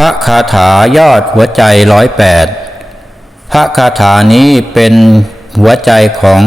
พระคาถายอดหัวใจร้อยแปดพระคาถานี้เป็นหัวใจของ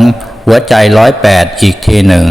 หัวใจร้อยแปดอีกทีหนึ่ง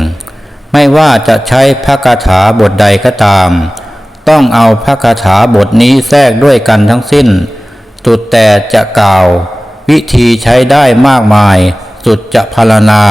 ไม่ว่าจะใช้พระคาถาบทใดก็ตาม ต้องเอาพระคาถาบทนี้แทรกด้วยกันทั้งสิ้น สุดแต่จะกล่าว วิธีใช้ได้มากมาย สุดจะพารณา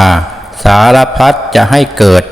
สารพัดจะให้เกิด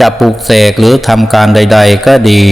จะปลูกเสกหรือทำการใด ๆ ก็ดี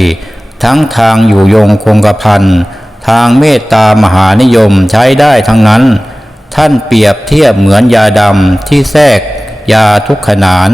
ทั้งทางอยู่ยงคงกระพันทางเมตตามหานิยมใช้ได้ทั้งนั้น ท่านเปรียบเทียบเหมือนยาดำที่แทรกยาทุกขนาน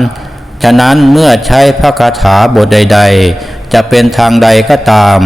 ฉะนั้นเมื่อใช้พระคาถาบทใด ๆ จะเป็นทางใดก็ตาม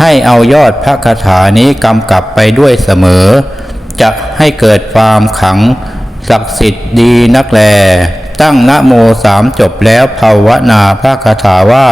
ให้เอายอดพระคาถานี้กำกับไปด้วยเสมอ จะให้เกิดความขังศักดิ์สิทธิ์ดีนักแล ตั้งนะโมสามจบแล้วภาวนาพระคาถาว่า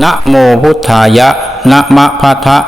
นะโมพุทธายะนะมะพะทะ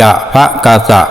จะพระกาสะ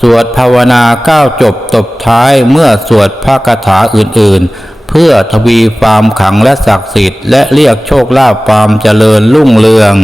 สวดภาวนาเก้าจบตบท้ายเมื่อสวดพระคาถาอื่นๆ เพื่อทวีความขังและศักดิ์สิทธิ์และเรียกโชคลาภความเจริญรุ่งเรือง